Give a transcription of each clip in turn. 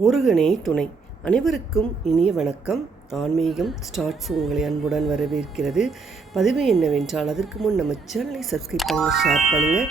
முருகனே துணை. அனைவருக்கும் இனிய வணக்கம். ஆன்மீகம் ஸ்டார்ட்ஸ் உங்களை அன்புடன் வரவேற்கிறது. பதிவு என்னவென்றால் அதற்கு முன் நம்ம சேனலை சப்ஸ்கிரைப் பண்ணுங்கள் ஷேர் பண்ணுங்கள்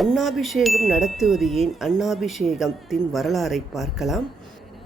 அன்னாபிஷேகம் நடத்துவது ஏன் அன்னாபிஷேகத்தின் வரலாறை பார்க்கலாம்.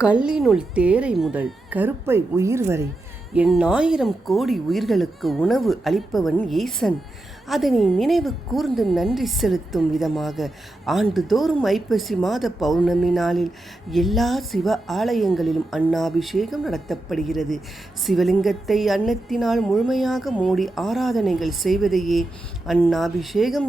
கல்லினுள் தேரை முதல் கருப்பை உயிர் வரை எண்ணாயிரம் கோடி உயிர்களுக்கு உணவு அளிப்பவன் ஈசன் அதனை நினைவு கூர்ந்து நன்றி செலுத்தும் விதமாக ஆண்டுதோறும் ஐப்பசி மாத பௌர்ணமி நாளில் எல்லா சிவ ஆலயங்களிலும் அன்னாபிஷேகம் நடத்தப்படுகிறது. சிவலிங்கத்தை அன்னத்தினால் முழுமையாக மூடி ஆராதனைகள் செய்வதையே அன்னாபிஷேகம்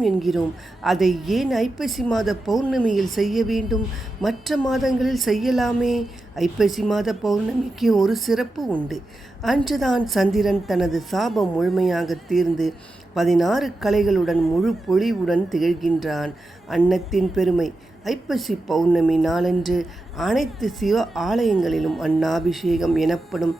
என்கிறோம். அதை ஏன் ஐப்பசி மாத பௌர்ணமியில் செய்ய வேண்டும்? மற்ற மாதங்களில் செய்யலாமே. ஐப்பசி மாத பௌர்ணமிக்கு ஒரு சிறப்பு உண்டு. அன்றுதான் சந்திரன் தனது சாபம் முழுமையாக தீர்ந்து பதினாறு கலைகளுடன் முழு பொழிவுடன் திகழ்கின்றான். அன்னத்தின் பெருமை ஐப்பசி பௌர்ணமி நாளன்று அனைத்து சிவ ஆலயங்களிலும் அன்னாபிஷேகம் எனப்படும்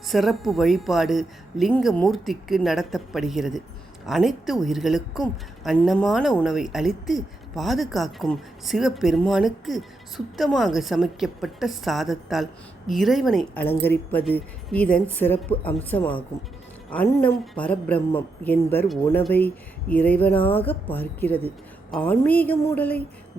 சிறப்பு வழிபாடு லிங்க மூர்த்திக்கு நடத்தப்படுகிறது. அனைத்து உயிர்களுக்கும் அன்னமான உணவை அளித்து பாதுகாக்கும் சிவபெருமானுக்கு சுத்தமாக சமைக்கப்பட்ட சாதத்தால் இறைவனை அலங்கரிப்பது இதன் சிறப்பு அம்சமாகும். அன்னம் பரபிரம்மம் என்பர் உணவை இறைவனாக பார்க்கிறது. ஆன்மீகம் உடலை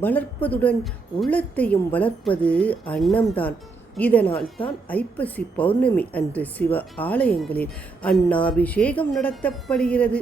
வளர்ப்பதுடன் உள்ளத்தையும் வளர்ப்பது அன்னம்தான். இதனால் தான் ஐப்பசி பௌர்ணமி அன்று சிவ ஆலயங்களில் அன்னாபிஷேகம் நடத்தப்படுகிறது.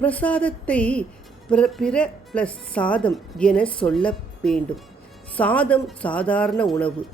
பிரசாதத்தை பிற பிற ப்ளஸ் சாதம் என சொல்ல வேண்டும். சாதம் சாதாரண உணவு.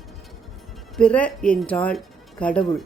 பிற என்றால் கடவுள்.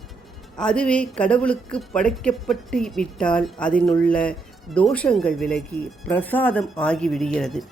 அதுவே கடவுளுக்கு படைக்கப்பட்டு விட்டால் அதனுள்ள தோஷங்கள் விலகி பிரசாதம் ஆகிவிடுகிறது.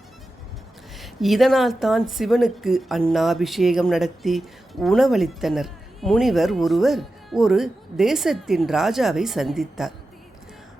இதனால் தான் சிவனுக்கு அன்னாபிஷேகம் நடத்தி உணவளித்தனர். முனிவர் ஒருவர் ஒரு தேசத்தின் ராஜாவை சந்தித்தார்.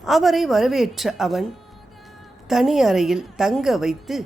அவரை வரவேற்ற அவன் தனி அறையில் தங்க வைத்து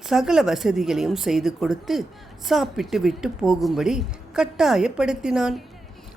சகல வசதிகளையும் செய்து கொடுத்து சாப்பிட்டு விட்டு போகும்படி கட்டாயப்படுத்தினான்.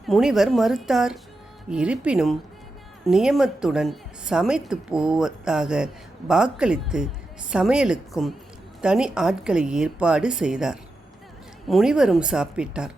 முனிவர் மறுத்தார் இருப்பினும் நியமத்துடன் சமைத்து போவதாக வாக்களித்து சமையலுக்கும் தனி ஆட்களை ஏற்பாடு செய்தார். முனிவரும் சாப்பிட்டார்.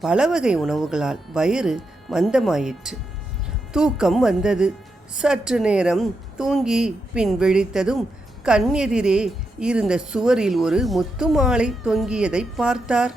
பல வகை உணவுகளால் வயிறு மந்தமாயிற்று. தூக்கம் வந்தது. சற்று நேரம் தூங்கி பின் விழித்ததும் கண் எதிரே இருந்த சுவரில் ஒரு முத்து மாலை தொங்கியதை பார்த்தார்.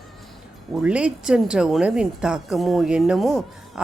உள்ளே சென்ற உணவின் தாக்கமோ என்னமோ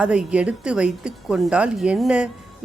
அதை எடுத்து வைத்து கொண்டால் என்ன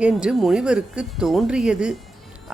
என்று முனிவருக்கு தோன்றியது.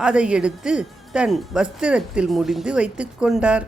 அதை எடுத்து தன் வஸ்திரத்தில் முடிந்து வைத்து கொண்டார்.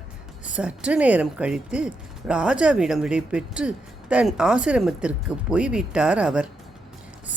சற்று நேரம் கழித்து ராஜாவிடம் விடைபெற்று தன் ஆசிரமத்திற்கு போய்விட்டார் அவர்.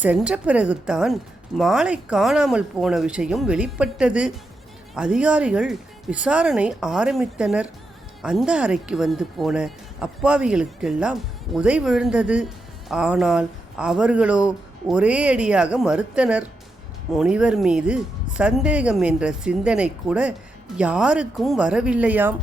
சென்ற பிறகுதான் மாலை காணாமல் போன விஷயம் வெளிப்பட்டது. அதிகாரிகள் விசாரணை ஆரம்பித்தனர். அந்த அறைக்கு வந்து போன அப்பாவிகளுக்கெல்லாம் உதை விழுந்தது. ஆனால் அவர்களோ ஒரே அடியாக மறுத்தனர். முனிவர் மீது சந்தேகம் என்ற சிந்தனை கூட யாருக்கும் வரவில்லையாம்.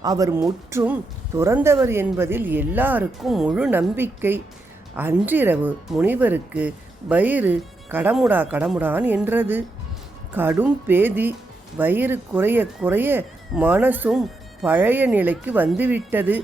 அவர் முற்றும் துறந்தவர் என்பதில் எல்லாருக்கும் முழு நம்பிக்கை. அன்றிரவு முனிவருக்கு வயிறு கடமுடா கடமுடான் என்றது. கடும் பேதி வயிறு குறைய குறைய மனசும் பழைய நிலைக்கு வந்துவிட்டது.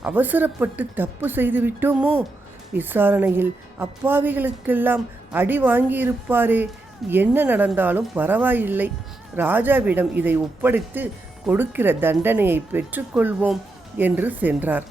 அவசரப்பட்டு தப்பு செய்து விட்டோமோ? விசாரணையில் அப்பாவிகளுக்கெல்லாம் அடி வாங்கியிருப்பாரே. என்ன நடந்தாலும் பரவாயில்லை. ராஜாவிடம் இதை ஒப்படைத்து கொடுக்கிற தண்டனையை பெற்றுக்கொள்வோம் என்று சென்றார்.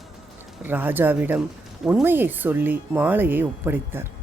ராஜாவிடம் உண்மையை சொல்லி மாலையை ஒப்படைத்தார்.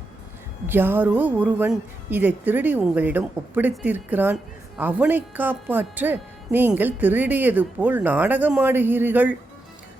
யாரோ ஒருவன் இதை திருடி உங்களிடம் ஒப்படைத்திருக்கிறான். அவனை காப்பாற்ற நீங்கள் திருடியது போல் நாடகமாடுகிறீர்கள்.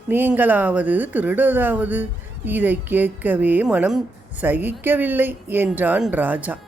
நீங்களாவது திருடுவதாவது இதை கேட்கவே மனம் சகிக்கவில்லை என்றான் ராஜா.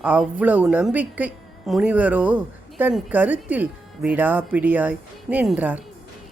அவ்வளவு நம்பிக்கை. முனிவரோ தன் கருத்தில் விடாப்பிடியாய் நின்றார்.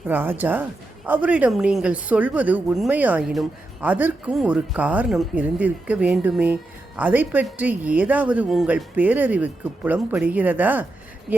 ராஜா அவரிடம் நீங்கள் சொல்வது உண்மையாயினும் அதற்கும் ஒரு காரணம் இருந்திருக்க வேண்டுமே. அதை பற்றி ஏதாவது உங்கள் பேரறிவுக்கு புலம்படுகிறதா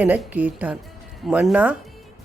என கேட்டான். மன்னா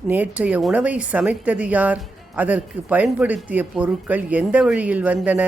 நேற்றைய உணவை சமைத்தது யார்? அதற்கு பயன்படுத்திய பொருட்கள் எந்த வழியில் வந்தன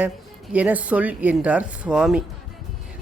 என சொல் என்றார் சுவாமி.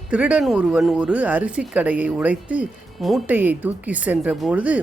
திருடன் ஒருவன் ஒரு அரிசி கடையை உடைத்து மூட்டையை தூக்கி சென்றபொழுது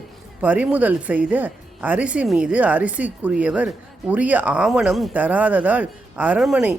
பறிமுதல் செய்த அரிசி மீது அரிசிக்குரியவர் உரிய ஆவணம் தராததால் அரண்மனை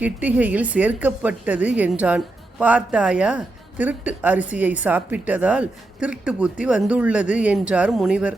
கிட்டிகையில் சேர்க்கப்பட்டது என்றான். பார்த்தாயா? திருட்டு அரிசியை சாப்பிட்டதால் திருட்டு புத்தி வந்துள்ளது என்றார் முனிவர்.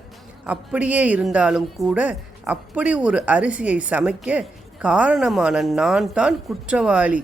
அப்படியே இருந்தாலும் கூட அப்படி ஒரு அரிசியை சமைக்க காரணமான நான் தான் குற்றவாளி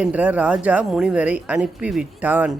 என்ற ராஜா முனிவரை அனுப்பிவிட்டான்.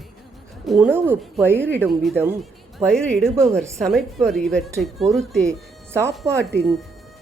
உணவு பயிரிடும் விதம் பயிரிடுபவர் சமைப்பர் இவற்றை பொறுத்தே சாப்பாட்டின்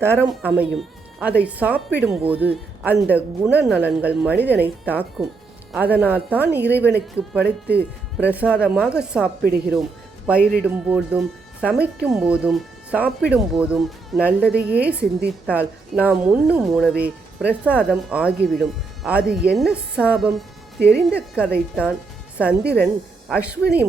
தரம் அமையும். அதை சாப்பிடும்போது அந்த குணநலன்கள் மனிதனை தாக்கும். அதனால் தான் இறைவனுக்கு படைத்து பிரசாதமாக சாப்பிடுகிறோம். பயிரிடும் போதும் சமைக்கும் போதும் சாப்பிடும் போதும் நல்லதையே சிந்தித்தால் நாம் உண்ணும் உணவே பிரசாதம் ஆகிவிடும். அது என்ன சாபம்? தெரிந்த கதைத்தான் சந்திரன் அஸ்வினி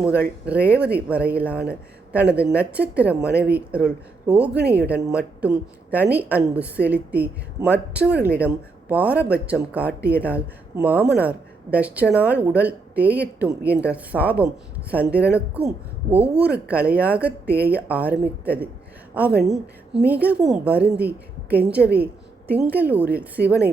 முதல் ரேவதி வரையிலான தனது நட்சத்திர மனைவி அருள் ரோகிணியுடன் மட்டும் தனி அன்பு செலுத்தி மற்றவர்களிடம் பாரபட்சம் காட்டியதால் மாமனார் தட்சனால் உடல் தேயட்டும் என்ற சாபம் சந்திரனுக்கும் ஒவ்வொரு கலையாக தேய ஆரம்பித்தது. அவன் மிகவும் வருந்தி கெஞ்சவே திங்களூரில் சிவனை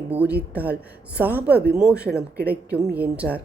பூஜித்தால் சாப விமோசனம் கிடைக்கும் என்றார்.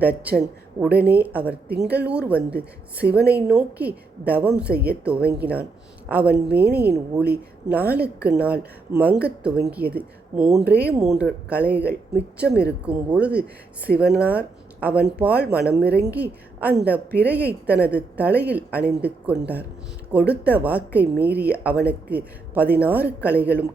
தட்சன் உடனே அவர் திங்களூர் வந்து சிவனை நோக்கி தவம் செய்ய துவங்கினான். அவன் மேனியின் ஒளி நாளுக்கு நாள் மங்கத் துவங்கியது. மூன்றே மூன்று கலைகள் மிச்சம் இருக்கும் பொழுது சிவனார் அவன் பால் மனமிறங்கி அந்த பிறையை தனது தலையில் அணிந்து கொண்டார். கொடுத்த வாக்கை மீறிய அவனுக்கு பதினாறு கலைகளும்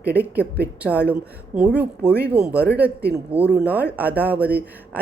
கிடைக்கப் பெற்றாலும் முழு பொழிவும் வருடத்தின் ஒரு நாள் அதாவது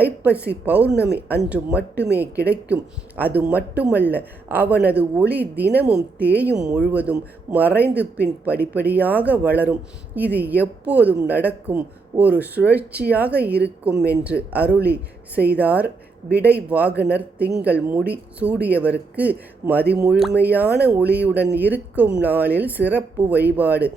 ஐப்பசி பௌர்ணமி அன்று மட்டுமே கிடைக்கும். அது மட்டுமல்ல அவனது ஒளி தினமும் தேயும் முழுவதும் மறைந்து பின் படிப்படியாக வளரும். இது எப்போதும் நடக்கும் ஒரு சுழற்சியாக இருக்கும் என்று அருளி செய்தார். விடை வாகனர் திங்கள் முடி சூடியவருக்கு மதிமுழுமையான ஒளியுடன் இருக்கும் நாளில் சிறப்பு வழிபாடு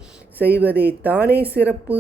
செய்வதே தானே சிறப்பு.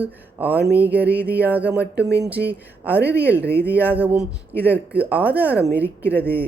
ஆன்மீக ரீதியாக மட்டுமின்றி அறிவியல் ரீதியாகவும் இதற்கு ஆதாரம் இருக்கிறது.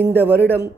இந்த வருடம்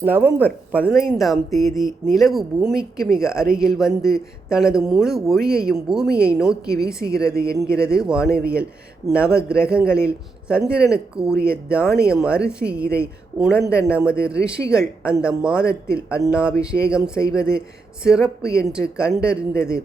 நவம்பர் பதினைந்தாம் தேதி நிலவு பூமிக்கு மிக அருகில் வந்து தனது முழு ஒளியையும் பூமியை நோக்கி வீசுகிறது என்கிறது வானவியல். நவ கிரகங்களில் சந்திரனுக்கு உரிய தானியம் அரிசி இதை உணர்ந்த நமது ரிஷிகள் அந்த மாதத்தில் அன்னாபிஷேகம் செய்வது சிறப்பு என்று கண்டறிந்தது.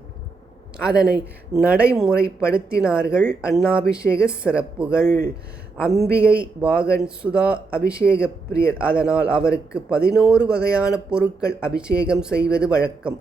அதனை நடைமுறைப்படுத்தினார்கள் அன்னாபிஷேக சிறப்புகள். அம்பிகை பாகன் சுதா அபிஷேக பிரியர். அதனால் அவருக்கு பதினோரு வகையான பொருட்கள் அபிஷேகம் செய்வது வழக்கம்.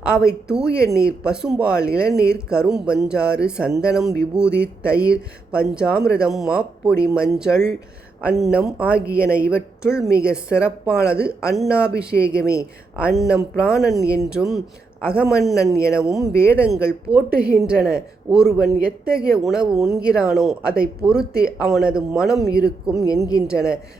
அவை தூய நீர் பசும்பால் இளநீர் கரும்பஞ்சாறு சந்தனம் விபூதி தயிர் பஞ்சாமிரதம் மாப்பொடி மஞ்சள் அன்னம் ஆகியன இவற்றுள் மிக சிறப்பானது அன்னாபிஷேகமே. அன்னம் பிராணன் என்றும் அகமன்னன் எனவும் வேதங்கள் போட்டுகின்றன ஒருவன் எத்தகைய உணவு உண்கிறானோ அதை பொறுத்தே அவனது மனம் இருக்கும் என்கின்றன.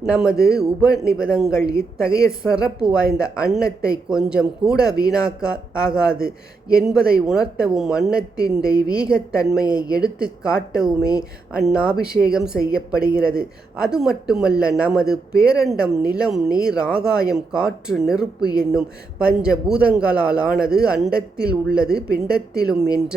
நமது உபநிபதங்கள் இத்தகைய சிறப்பு வாய்ந்த அன்னத்தை கொஞ்சம் கூட வீணாக்க ஆகாது. என்பதை உணர்த்தவும் அன்னத்தின் தெய்வீகத்தன்மையை எடுத்து காட்டவுமே அந்நாபிஷேகம் செய்யப்படுகிறது. அது மட்டுமல்ல நமது பேரண்டம் நிலம் நீர் ஆகாயம் காற்று நெருப்பு என்னும் பஞ்சபூதங்களால் ஆனது அண்டத்தில் உள்ளது பிண்டத்திலும் என்ற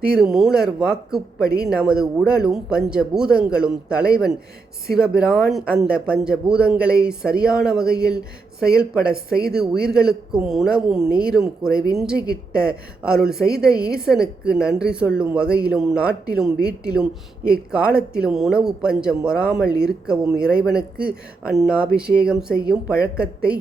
திருமூலர் வாக்குப்படி நமது உடலும் பஞ்சபூதங்களும் தலைவன் சிவபிரான் அந்த பஞ்சபூதங்களை சரியான வகையில் செயல்பட செய்து உயிர்களுக்கும் உணவும் நீரும் குறைவின்றி கிட்ட அருள் செய்த ஈசனுக்கு நன்றி சொல்லும் வகையிலும் நாட்டிலும் வீட்டிலும் இக்காலத்திலும் உணவு பஞ்சம் வராமல் இருக்கவும் இறைவனுக்கு அன்னாபிஷேகம் செய்யும் பழக்கத்தை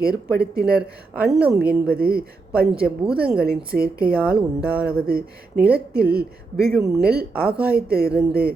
ஏற்படுத்தினர். அன்னம் என்பது பஞ்சபூதங்களின் சேர்க்கையால் உண்டாவது நிலத்தில் விழும் நெல் ஆகாயத்திலிருந்து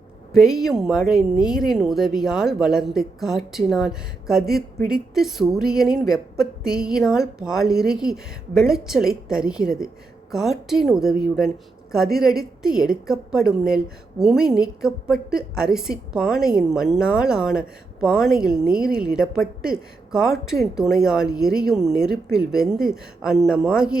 பெய்யும் மழை நீரின் உதவியால் வளர்ந்து காற்றினால் கதிர் பிடித்து சூரியனின் வெப்பத்தீயினால் பாலிருகி விளைச்சலை தருகிறது. காற்றின் உதவியுடன் கதிரடித்து எடுக்கப்படும் நெல் உமி நீக்கப்பட்டு அரிசி பானையின் மண்ணால் ஆன பானையில் நீரில் இடப்பட்டு காற்றின் துணையால் எரியும் நெருப்பில் வெந்து அன்னமாகி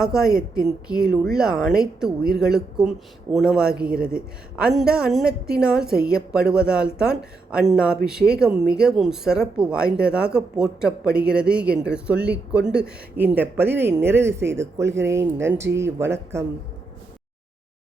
ஆகாயத்தின் கீழ் உள்ள அனைத்து உயிர்களுக்கும் உணவாகிறது. அந்த அன்னத்தினால் செய்யப்படுவதால் தான் அன்னாபிஷேகம் மிகவும் சிறப்பு வாய்ந்ததாக போற்றப்படுகிறது என்று சொல்லிக்கொண்டு இந்த பதிவை நிறைவு செய்து கொள்கிறேன். நன்றி வணக்கம்.